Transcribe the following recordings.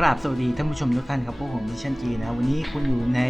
กราบสวัสดีท่านผู้ชมทุกท่านครับพวกผมมิชชั่นจีนะวันนี้คุณอยู่ใน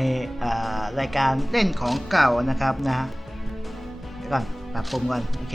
รายการเล่นของเก่านะครับนะเดี๋ยวก่อนปรับปรุงก่อนโอเค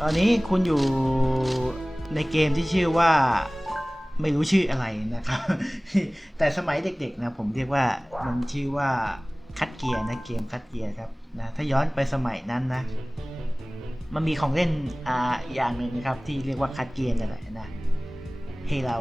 ตอนนี้คุณอยู่ในเกมที่ชื่อว่าไม่รู้ชื่ออะไรนะครับ แต่สมัยเด็กๆนะผมเรียกว่ามันชื่อว่าคัดเกียร์นะเกมคัดเกียร์ครับนะถ้าย้อนไปสมัยนั้นนะ มันมีของเล่นอ่าอย่างหนึ่งนะครับ ที่เรียกว่าคัดเกียร์นั่นแหละนะให้เรา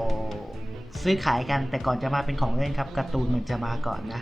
ซื้อขายกันแต่ก่อนจะมาเป็นของเล่นครับการ์ตูนมันจะมาก่อนนะ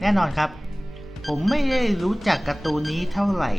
แน่นอนครับ ผมไม่ได้รู้จักการ์ตูนนี้เท่าไหร่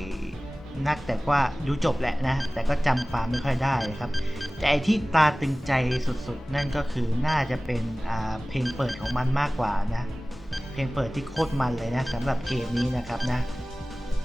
นักแต่ว่าดูจบแหละนะ แต่ก็จำความไม่ค่อยได้ครับ แต่ไอที่ตาตึงใจสุดๆ นั่นก็คือน่าจะเป็นเพลงเปิดของมันมากกว่านะ เพลงเปิดที่โคตรมันเลยนะสำหรับเกมนี้นะครับนะ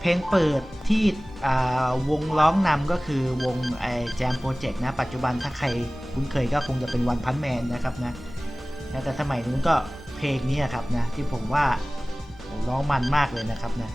เพลงเปิดที่วงร้องนำก็คือวงไอแจมโปรเจกต์นะ ปัจจุบันถ้าใครคุ้นเคยก็คงจะเป็นวันพันแมนนะครับนะแต่สมัยนู้นก็เพลงนี้ครับนะ ที่ผมว่าร้องมันมากเลยนะครับนะ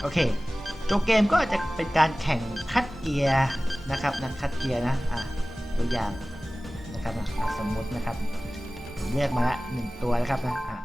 โอเคโจเกมก็จะเป็นการแข่งคัดเกียร์นะครับนะคัดเกียร์นะอะตัวอย่างนะครับนะสมมตินะครับผมเลือกมาละหนึ่งตัวนะครับนะอะ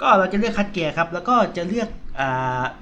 ก็เราจะเลือกคัดเกียร์ครับ แล้วก็จะเลือก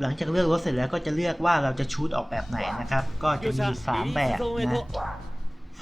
หลังจากเลือกรถเสร็จแล้วก็จะเลือกว่าเราจะชูดออกแบบไหนนะครับ ก็จะมี 3 แบบนะ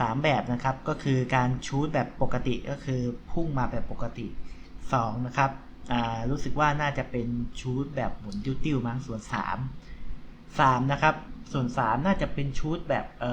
สามแบบนะครับก็คือการชูดแบบปกติก็คือพุ่งมาแบบปกติ 2 นะครับอ่ารู้สึกว่าน่าจะเป็นชูดแบบหมุนติ้วๆมั้งส่วน 3 3 นะครับ ส่วน 3 น่าจะเป็นชูดแบบเอ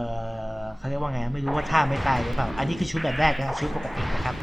อเขาเรียกว่าไงไม่รู้ว่าท่าไม่ตายหรือเปล่า อันนี้คือชุดแบบแรกนะชุดปกตินะครับ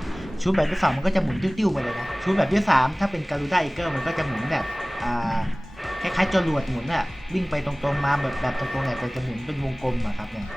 ชุดแบบที่สองมันก็จะหมุนติ้วๆไปเลยนะชุดแบบที่สามถ้าเป็นการูด้าอีเกิลมันก็จะหมุนแบบอ่าค ล้ายๆจรวดหมุนอะวิ่งไปตรงๆมาแบบแบบตรงๆเนี่ยแต่จะหมุนเป็นวงกลมอะครับเนี่ย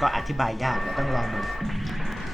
ก็อธิบายยากเดี๋ยวต้องลองดู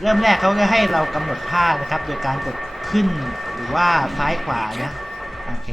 เริ่มแรกเขาจะให้เรากำหนดท่านะครับ โดยการกดขึ้นหรือว่าซ้ายขวานะโอเค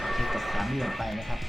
โอเคกดสามเหลี่ยมไปนะครับ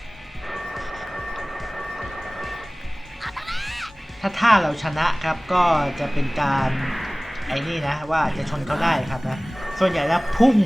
ถ้าท่าเราชนะครับก็จะเป็นการไอ้นี่นะว่าจะชนเขาได้ครับนะส่วนใหญ่แล้วพุ่ง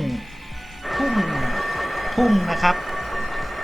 พุ่งพุ่งนะครับ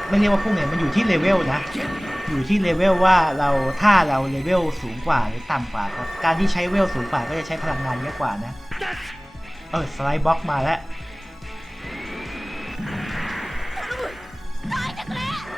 ไม่เรียกว่าพุ่งเนี่ยมันอยู่ที่เลเวลนะ อยู่ที่เลเวลว่าเราถ้าเราเลเวลสูงกว่าหรือต่ำกว่าครับ การที่ใช้เวลสูงกว่าก็จะใช้พลังงานเยอะกว่านะ เออสไลด์บล็อกมาแล้ว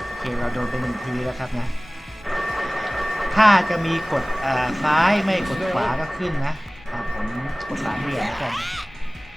โอเคเราโดนไปหนึ่งทีแล้วครับนะ ถ้าจะมีกดอ่อซ้ายไม่กดขวาก็ขึ้นนะผมกดสามเหลี่ยมกัน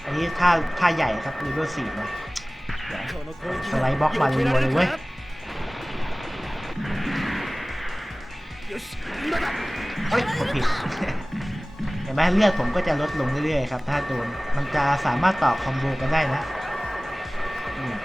อันนี้ท่าท่าใหญ่ครับเลเวลสี่นะ สไลด์บล็อกมารัวๆเลยเว้ยเฮ้ยผมผิดเห็นไหมเลือดผมก็จะลดลงเรื่อยๆครับ ถ้าโดนมันจะสามารถต่อคอมโบกันได้นะอืม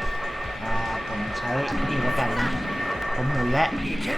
อ่าผมใช้นี่แล้วกันนะผมหมุนและ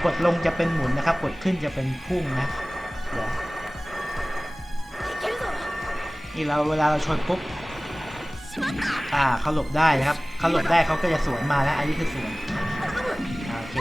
กดลงจะเป็นหมุนนะครับ กดขึ้นจะเป็นพุ่งนะเดี๋ยวนี่เราเวลาเราชนปุ๊บ อ่าเขาหลบได้นะครับเขาหลบได้เขาก็จะสวนมาแล้วอันนี้คือสวนโอเค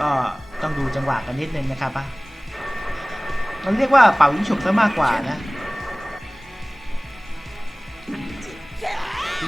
ก็ต้องดูจังหวะกันนิดนึงนะครับอะมันเรียกว่าเป่ายิงฉุบซะมากกว่านะ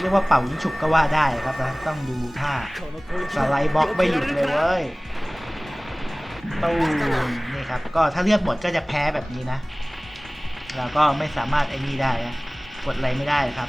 เรียกว่าเป่ายิงฉุบก็ว่าได้ครับนะต้องดูท่าสไลด์บล็อกไม่หยุดเลยเว้ยตู้นี่ครับก็ถ้าเลือดหมดก็จะแพ้แบบนี้นะเราก็ไม่สามารถไอ้นี่ได้นะกดอะไรไม่ได้ครับ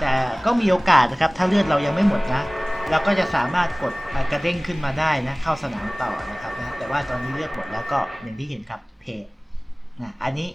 แต่ก็มีโอกาสนะครับ ถ้าเลือดเรายังไม่หมดนะเราก็จะสามารถกดกระเด้งขึ้นมาได้นะ เข้าสนามต่อนะครับนะแต่ว่าตอนนี้เลือดหมดแล้วก็อย่างที่เห็นครับเพจนะอันนี้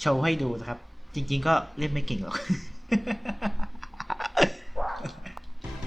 โชว์ให้ดูนะครับ จริง ๆ ก็เล่นไม่เก่งหรอก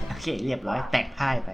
โอเคเรียบร้อยแตกพ่ายไป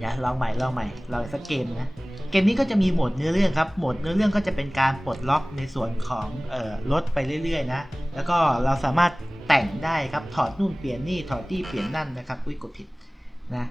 อย่าลองใหม่ลองใหม่ลองสักเกมนะ เกมนี้ก็จะมีโหมดเนื้อเรื่องครับ โหมดเนื้อเรื่องก็จะเป็นการปลดล็อกในส่วนของออรถไปเรื่อยๆนะ แล้วก็เราสามารถแต่งได้ครับ ถอดนู่นเปลี่ยนนี่ ถอดที่เปลี่ยนนั่นนะครับ อุ้ยกดผิดนะ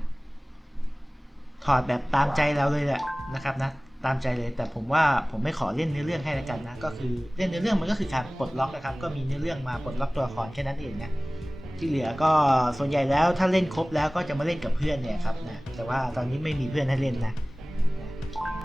ถอดแบบตามใจเราเลยแหละนะครับนะ ตามใจเลย แต่ผมว่าผมไม่ขอเล่นเนื้อเรื่องให้แล้วกันนะ ก็คือเล่นเนื้อเรื่องมันก็คือการปลดล็อกนะครับ ก็มีเนื้อเรื่องมาปลดล็อกตัวละครแค่นั้นเองนะที่เหลือก็ส่วนใหญ่แล้วถ้าเล่นครบแล้วก็จะมาเล่นกับเพื่อนเนี่ยครับนะ แต่ว่าตอนนี้ไม่มีเพื่อนให้เล่นนะ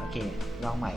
อเคลองใหม่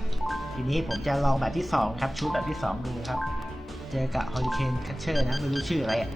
ทีนี้ผมจะลองแบบที่ 2 ครับ ชุดแบบที่ 2 ดูครับ เจอกับ Hurricane Catcher นะ ไม่รู้ชื่ออะไรอะ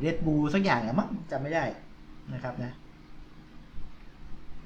เรดบูสักอย่างอะมั้งจำไม่ได้นะครับนะ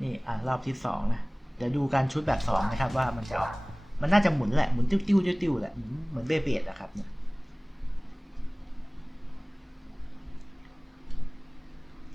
นี่อะรอบที่ 2 นะ เดี๋ยวดูการชุดแบบ 2 นะครับ ว่ามันจะออกมันน่าจะหมุนแหละ หมุนติ้วติ้วติ้วติ้วแหละ เหมือนเบเบดอะครับเนี่ย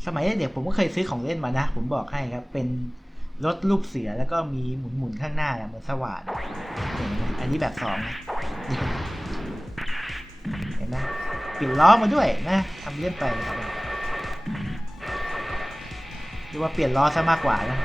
สมัยเด็กผมก็เคยซื้อของเล่นมานะ ผมบอกให้ครับ เป็น รถรูปเสือแล้วก็มีหมุนหมุนๆข้างหน้าเหมือนสว่านอันนี้แบบสองนะเห็นไหมปิดล้อมาด้วยนะทำเล่นไปครับหรือว่าเปลี่ยนล้อซะมากกว่านะ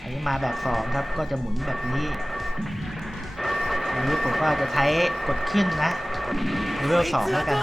อันนี้มาแบบสองครับก็จะหมุนแบบนี้อันนี้ผมก็จะใช้กดขึ้นนะเลเวลสองแล้วกัน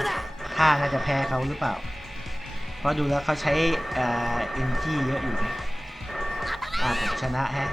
ท่าน่าจะแพ้เขาหรือเปล่า เพราะดูแล้วเขาใช้เอ่อเอ็นจีเยอะอยู่นะ อาผมชนะฮะ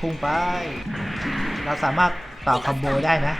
พุ่งไป เราสามารถต่อคอมโบได้นะ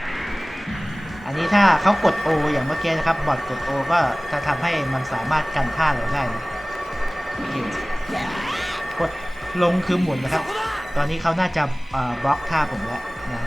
อันนี้ถ้าเขากดโออย่างเมื่อกี้นะครับ บอดกดโอก็จะทำให้มันสามารถกันท่าเราได้นะกดลงคือหมุนนะครับ ตอนนี้เขาน่าจะบล็อกท่าผมแล้วนะ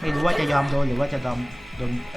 ไม่รู้ว่าจะยอมโดนหรือว่าจะยอมโดนไอ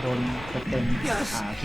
โดนเต็มอ่าโอเ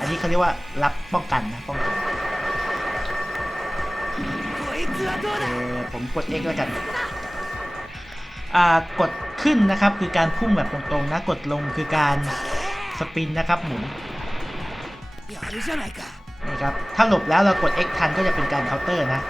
อันนี้เขาเรียกว่ารับป้องกันนะป้องกัน เออผมกด X แล้วกันอ่ากดขึ้นนะครับคือการพุ่งแบบตรงๆนะกดลงคือการสปินนะครับหมุนนะครับถ้าหลบแล้วเรากด X ทันก็จะเป็นการเคาน์เตอร์นะ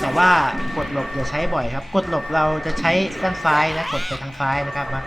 แต่ว่ากดหลบอย่าใช้บ่อยครับ กดหลบเราจะใช้ด้านซ้ายนะกดไปทางซ้ายนะครับมา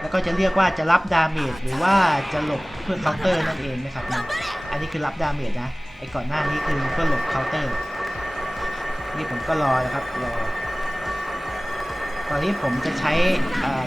แล้วก็จะเรียกว่าจะรับดาเมจหรือว่าจะหลบเพื่อเคาน์เตอร์นั่นเองนะครับ อันนี้คือรับดาเมจนะไอ้ก่อนหน้านี้คือเพื่อหลบเคาน์เตอร์ นี่ผมก็รอนะครับรอตอนนี้ผมจะใช้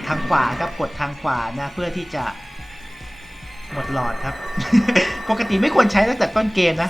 ทางขวาครับกดทางขวานะเพื่อที่จะหมดหลอดครับ ปกติไม่ควรใช้ตั้งแต่ต้นเกมนะ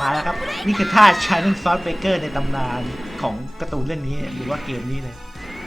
มาแล้วครับ นี่คือท่า Shining Sword Breaker ในตำนานของการ์ตูนเรื่องนี้หรือว่าเกมนี้เลย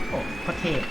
โอ้โคตรเทพ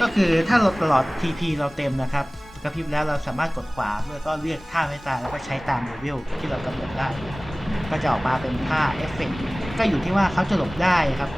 ก็คือถ้าเราตลอด TP เราเต็มนะครับกระพริบแล้วเราสามารถกดขวาเพื่อก็เลือกท่าไม่ตายแล้วก็ใช้ตามเลเวลที่เรากำหนดได้ ก็จะออกมาเป็นท่าเอฟเฟกก็อยู่ที่ว่าเขาจะหลบได้ครับ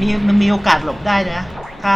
มีมันมีโอกาสหลบได้นะ ถ้า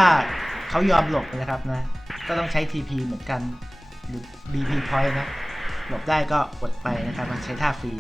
เขายอมหลบนะครับนะ ก็ต้องใช้ TP เหมือนกัน หรือ BP point นะ หลบได้ก็กดไปนะครับมาใช้ท่าฟรี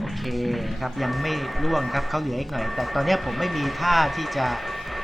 โอเคนะครับยังไม่ร่วงครับเขาเหลืออีกหน่อย แต่ตอนนี้ผมไม่มีท่าที่จะ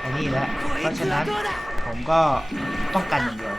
อันนี้แล้ว เพราะฉะนั้นผมก็ต้องกันอย่างเดียว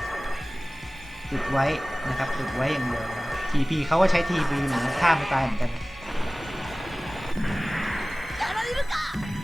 ติดไว้นะครับติดไว้อย่างเดียว ทีพีเขาก็ใช้ทีพีเหมือนกันฆ่ามันตายเหมือนกัน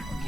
โอเค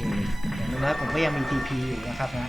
อย่างน้นยผมก็ยังมีทีพีอยู่นะครับนะ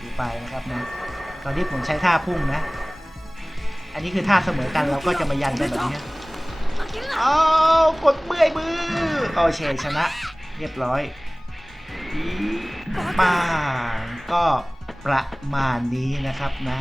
ดูไปนะครับนะ ตอนนี้ผมใช้ท่าพุ่งนะ อันนี้คือท่าเสมอกันเราก็จะมายันกัแบบนี้อ้าวกดเมื่อยมือ โอเคชนะ เรียบร้อย ปังก็ประมาณนี้นะครับนะ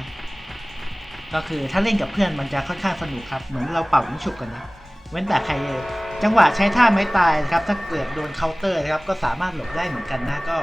ก็คือถ้าเล่นกับเพื่อนมันจะค่อนข้างสนุกครับ เหมือนเราเป่าลูกฉุกกันนะ เว้นแต่ใครจังหวะใช้ท่าไม้ตายครับ ถ้าเกิดโดนเคาน์เตอร์นะครับ ก็สามารถหลบได้เหมือนกันนะ ก็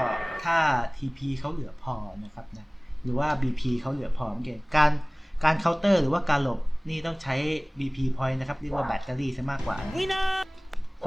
ถ้า TP เขาเหลือพอนะครับนะ หรือว่า BP เขาเหลือพอเก่งการการเคาน์เตอร์หรือว่าการหลบนี่ต้องใช้ BP point นะครับ เรียกว่าแบตเตอรี่ซะมากกว่า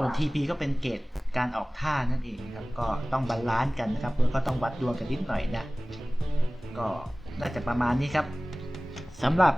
ส่วน TP ก็เป็นเกรดการออกท่านั่นเองครับ ก็ต้องบาลานซ์กันนะครับแล้วก็ต้องวัดดวงกันนิดหน่อยนะ ก็น่าจะประมาณนี้ครับสำหรับ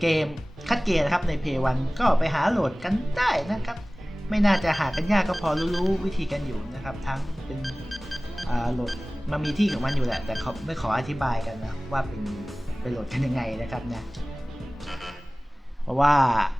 เกมคัดเกมนะครับใน p 1ก็ไปหาโหลดกันได้นะครับ ไม่น่าจะหากันยากก็พอรู้ๆวิธีกันอยู่นะครับ ทั้งเป็นอ่าโหลดมันมีที่ของมันอยู่แหละ แต่เขาไม่ขออธิบายกันนะว่าเป็นเป็นโหลดกันยังไงนะครับนะ เพราะว่า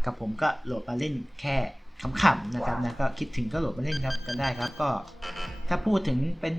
กับผมก็โหลดมาเล่นแค่ ขำๆนะครับนะก็คิดถึงก็โหลดมาเล่นครับกันได้ครับ ก็ถ้าพูดถึงเป็น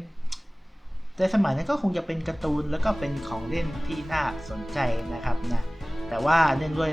ในสมัยนั้นก็คงจะเป็นการ์ตูนแล้วก็เป็นของเล่นที่น่าสนใจนะครับนะแต่ว่าเนื่องด้วย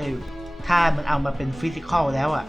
ถ้ามันเอามาเป็นฟิสิกอลแล้วอะ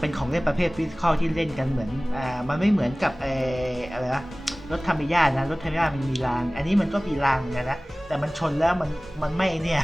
เป็นของเล่นประเภทฟิสิกอลที่เล่นกันเหมือนอ่ามันไม่เหมือนกับเอออะไรนะรถธรรมิยานะรถธรรมิยามันมีราง อันนี้มันก็มีรางเหมือนกันนะแต่มันชนแล้วมันมันไม่เนี่ย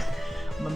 มัน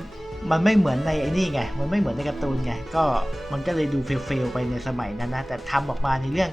มันไม่เหมือนในไอ้นี่ไง มันไม่เหมือนในการ์ตูนไง ก็มันก็เลยดูเฟลๆไปในสมัยนั้นนะ แต่ทำออกมาในเรื่อง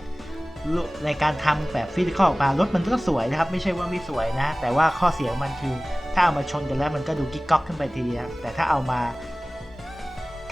ในการทำแบบฟิสิกอลออกมารถมันก็สวยนะครับ ไม่ใช่ว่าไม่สวยนะ แต่ว่าข้อเสียมันคือถ้าเอามาชนกันแล้วมันก็ดูกิ๊กก๊อกขึ้นไปทีนะแต่ถ้าเอามา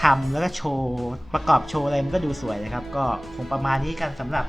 ทำแล้วก็โชว์ประกอบโชว์อะไรมันก็ดูสวยนะครับ ก็คงประมาณนี้กันสำหรับ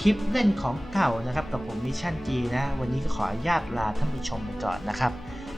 คลิปเล่นของเก่านะครับ กับผมมิชชั่นจีนะ วันนี้ก็ขออนุญาตลาท่านผู้ชมไปก่อนนะครับ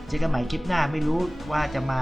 เจอกันใหม่คลิปหน้าไม่รู้ว่าจะมา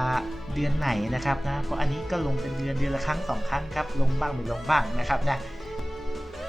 เดือนไหนนะครับนะเพราะอันนี้ก็ลงเป็นเดือนเดือนละครั้งสองครั้งครับลงบ้างไม่ลงบ้างนะครับนะ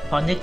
พอนึก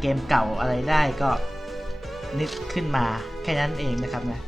เกมเก่าอะไรได้ก็นึกขึ้นมาแค่นั้นเองนะครับนะ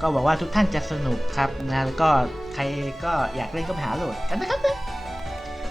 ก็หวังว่าทุกท่านจะสนุกครับนะแล้วก็ใครก็อยากเล่นก็ไปหาโหลดกันนะครับนะ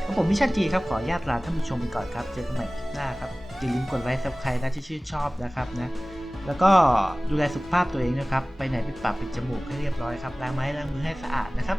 ครับผมมิชชั่นจีครับขออนุญาตลาท่านผู้ชมไปก่อนครับ เจอกันใหม่คลิปหน้าครับอย่าลืมกดไลค์ซับใครนะที่ชื่นชอบนะครับนะ แล้วก็ดูแลสุขภาพตัวเองนะครับ ไปไหนปิดปากปิดจมูกให้เรียบร้อยครับ ล้างไม้ล้างมือให้สะอาดนะครับ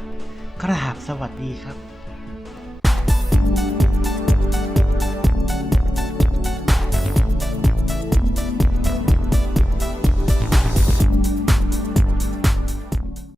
กราบสวัสดีครับ